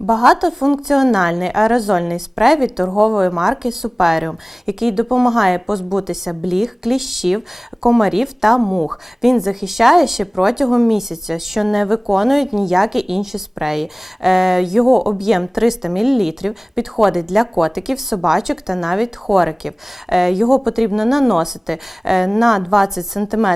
Багатофункціональний аерозольний спрей від торгової марки Superium, який допомагає позбутися бліг, кліщів, комарів та мух. Він захищає ще протягом місяця, що не виконують ніякі інші спреї. Е, Його об'єм 300 мл підходить для котиків, собачок та навіть хориків. Е, Його потрібно наносити е, на 20 см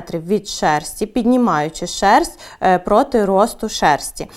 від шерсті, піднімаючи шерсть проти росту шерсті.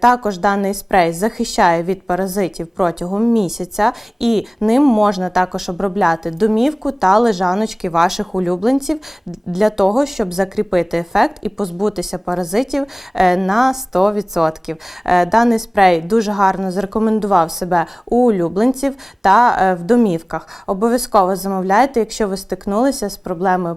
Також даний спрей захищає від паразитів протягом місяця, і ним можна також обробляти домівку та лежаночки ваших улюбленців для того, щоб закріпити ефект і позбутися паразитів е, на 100%. Е, Даний спрей дуже гарно зарекомендував себе у улюбленців та е, в домівках. Обов'язково замовляйте, якщо ви стикнулися з проблемою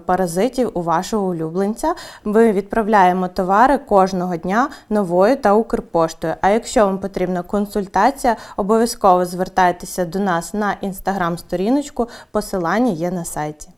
паразитів у вашого улюбленця. Ми відправляємо товари кожного дня новою та Укрпоштою. А якщо вам потрібна консультація, обов'язково звертайтеся до нас на інстаграм-сторіночку. Посилання є на сайті.